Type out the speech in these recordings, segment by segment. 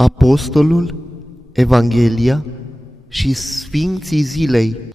Apostolul, Evanghelia și Sfinții Zilei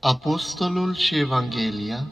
Apostolul și Evanghelia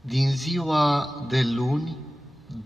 din ziua de luni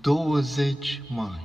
20 mai.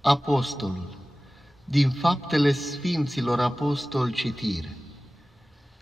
Apostolul din faptele Sfinților Apostol citire.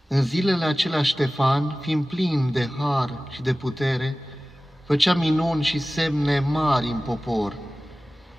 În zilele acelea Ștefan, fiind plin de har și de putere, făcea minuni și semne mari în popor,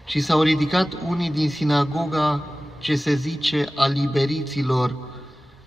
și s-au ridicat unii din sinagoga ce se zice a liberiților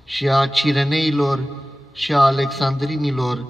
și a cireneilor și a alexandrinilor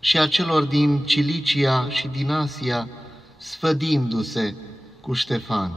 și a celor din Cilicia și din Asia, sfădindu-se cu Ștefan.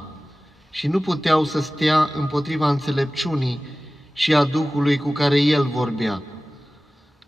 Și nu puteau să stea împotriva înțelepciunii și a Duhului cu care el vorbea.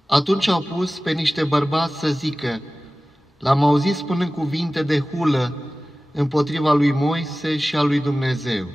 Atunci au pus pe niște bărbați să zică, l-am auzit spunând cuvinte de hulă împotriva lui Moise și a lui Dumnezeu.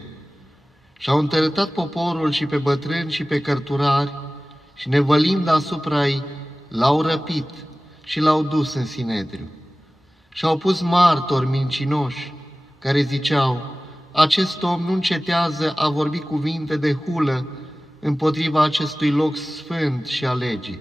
Și-au întărătat poporul și pe bătrâni și pe cărturari și nevălind asupra ei, l-au răpit și l-au dus în Sinedriu. Și-au pus martori mincinoși care ziceau, acest om nu încetează a vorbi cuvinte de hulă împotriva acestui loc sfânt și a legii.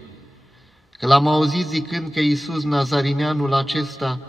Că l-am auzit zicând că Iisus Nazarineanul acesta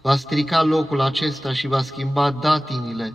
va strica locul acesta și va schimba datinile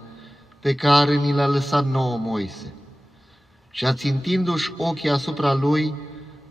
pe care ni le-a lăsat nouă Moise. Și ațintindu-și ochii asupra lui,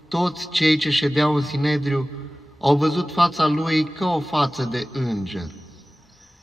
toți cei ce ședeau în Sinedriu au văzut fața lui ca o față de înger.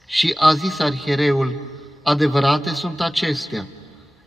Și a zis arhiereul, adevărate sunt acestea.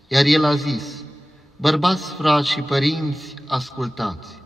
Iar el a zis, bărbați, frați și părinți, ascultați.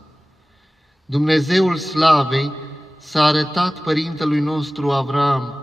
Dumnezeul slavei s-a arătat părintelui nostru Avram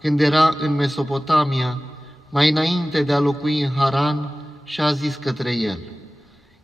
când era în Mesopotamia, mai înainte de a locui în Haran, și a zis către el,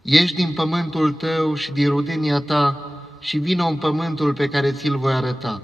Ești din pământul tău și din rudenia ta și vină în pământul pe care ți-l voi arăta.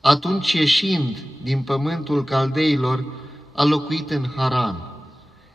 Atunci, ieșind din pământul caldeilor, a locuit în Haran,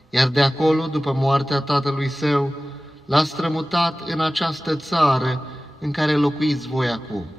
iar de acolo, după moartea tatălui său, l-a strămutat în această țară în care locuiți voi acum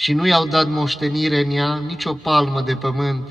și nu i-au dat moștenire în ea nicio palmă de pământ,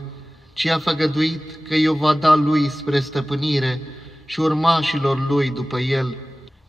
ci a făgăduit că i-o va da lui spre stăpânire și urmașilor lui după el,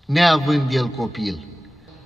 neavând el copil.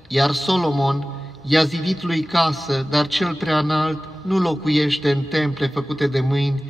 Iar Solomon i-a zidit lui casă, dar cel prea înalt nu locuiește în temple făcute de mâini,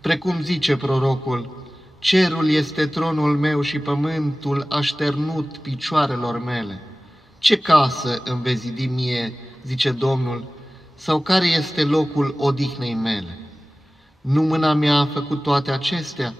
precum zice prorocul, cerul este tronul meu și pământul așternut picioarelor mele. Ce casă îmi vezi zidi mie, zice Domnul, sau care este locul odihnei mele? Nu mâna mea a făcut toate acestea?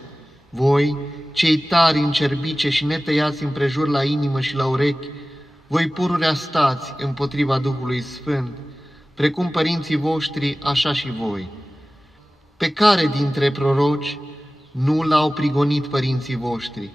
Voi, cei tari în cerbice și netăiați împrejur la inimă și la urechi, voi pururea stați împotriva Duhului Sfânt, precum părinții voștri, așa și voi. Pe care dintre proroci nu l-au prigonit părinții voștri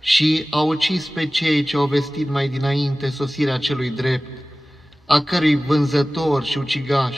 și au ucis pe cei ce au vestit mai dinainte sosirea celui drept, a cărui vânzător și ucigaș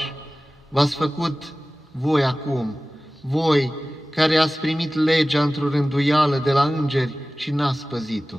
v-ați făcut voi acum, voi care ați primit legea într-o rânduială de la îngeri și n-ați păzit-o.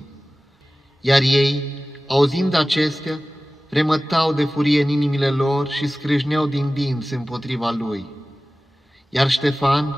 Iar ei, auzind acestea, remătau de furie în inimile lor și scrâșneau din dinți împotriva lui. Iar Ștefan,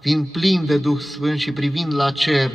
fiind plin de Duh Sfânt și privind la cer,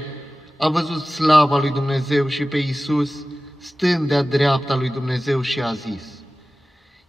a văzut slava lui Dumnezeu și pe Iisus, stând de-a dreapta lui Dumnezeu și a zis,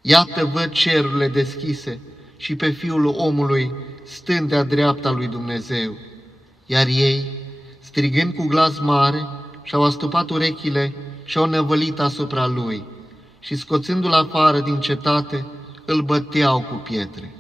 Iată văd cerurile deschise și pe Fiul omului stând de-a dreapta lui Dumnezeu. Iar ei, strigând cu glas mare, și-au astupat urechile și-au năvălit asupra lui și scoțându-l afară din cetate, îl băteau cu pietre.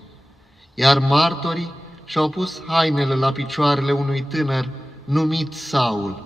Iar martorii și-au pus hainele la picioarele unui tânăr numit Saul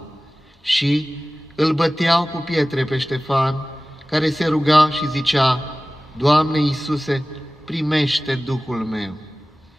și îl băteau cu pietre pe Ștefan, care se ruga și zicea, Doamne Iisuse, primește Duhul meu.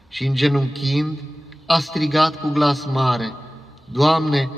Și îngenunchind, a strigat cu glas mare, Doamne,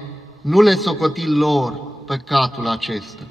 nu le socoti lor păcatul acesta.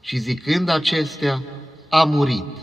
Și zicând acestea, a murit,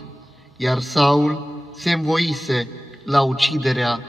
iar Saul se învoise la uciderea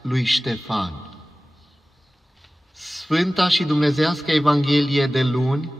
lui Ștefan. Sfânta și Dumnezească Evanghelie de luni,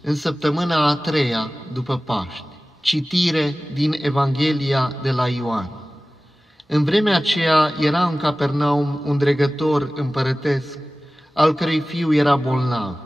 în săptămâna a treia după Paști. Citire din Evanghelia de la Ioan. În vremea aceea era în Capernaum un dregător împărătesc, al cărui fiu era bolnav.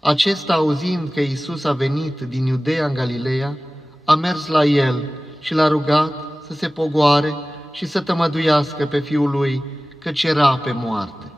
Acesta, auzind că Isus a venit din Iudeea în Galileea, a mers la el și l-a rugat să se pogoare și să tămăduiască pe fiul lui, căci era pe moarte.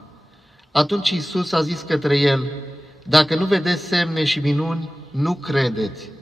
Atunci Isus a zis către el, Dacă nu vedeți semne și minuni, nu credeți.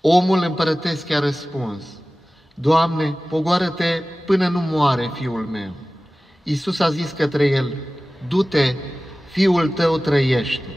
Omul împărătesc a răspuns, Doamne, pogoară-te până nu moare fiul meu. Iisus a zis către el, Du-te, fiul tău trăiește.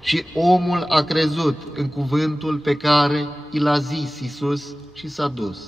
Și omul a crezut în cuvântul pe care i l-a zis Iisus și s-a dus.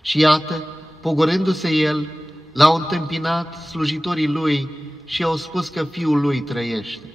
Și iată, pogorându-se el, l-au întâmpinat slujitorii lui și au spus că fiul lui trăiește.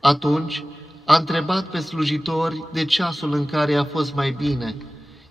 Atunci a întrebat pe slujitori de ceasul în care a fost mai bine,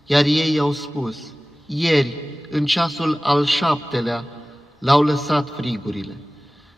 iar ei au spus, ieri, în ceasul al șaptelea, l-au lăsat frigurile.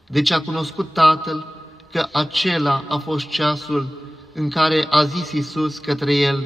Deci a cunoscut Tatăl că acela a fost ceasul în care a zis Iisus către el,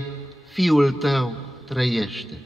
Fiul tău trăiește.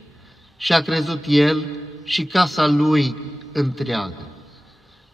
Și a crezut el și casa lui întreagă.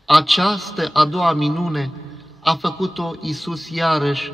Această a doua minune a făcut-o Iisus iarăși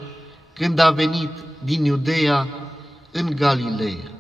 când a venit din Iudeea în Galileea.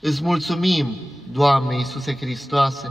Îți mulțumim, Doamne Iisuse Hristoase,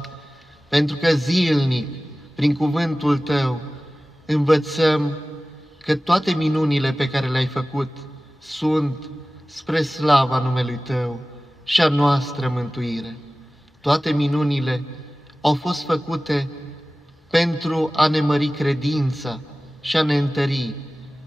pentru că zilnic, prin cuvântul Tău, învățăm că toate minunile pe care le-ai făcut sunt spre slava numelui Tău și a noastră mântuire. Toate minunile au fost făcute pentru a ne mări credința și a ne întări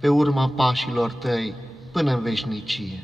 pe urma pașilor Tăi până în veșnicie.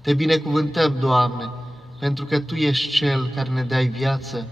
Te binecuvântăm, Doamne, pentru că Tu ești Cel care ne dai viață,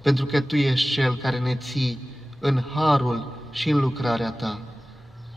pentru că Tu ești Cel care ne ții în harul și în lucrarea Ta.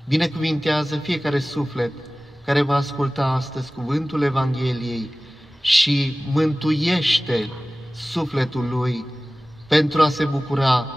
Binecuvintează fiecare suflet care va asculta astăzi cuvântul Evangheliei și mântuiește sufletul lui pentru a se bucura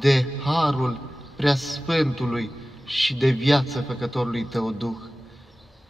de harul preasfântului și de viață făcătorului Tău Duh,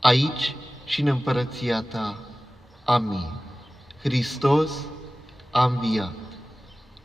aici și în împărăția Ta. Amin. Hristos a înviat,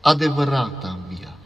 adevărat a înviat.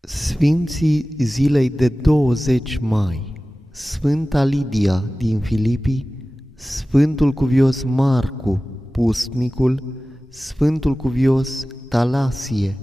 Sfinții zilei de 20 mai Sfânta Lidia din Filipii, Sfântul Cuvios Marcu, Pustnicul, Sfântul Cuvios Talasie,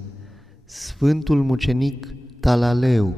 Sfântul Mucenic Talaleu,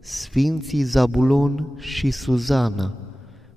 Sfinții Zabulon și Suzana,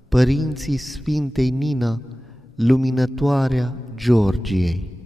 Părinții Sfintei Nina, Luminătoarea Georgiei.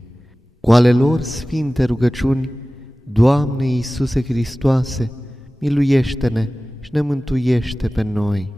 Cu ale lor sfinte rugăciuni, Doamne Iisuse Hristoase, miluiește-ne și ne mântuiește pe noi.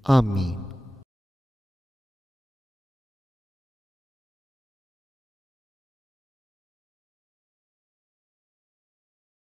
Amin.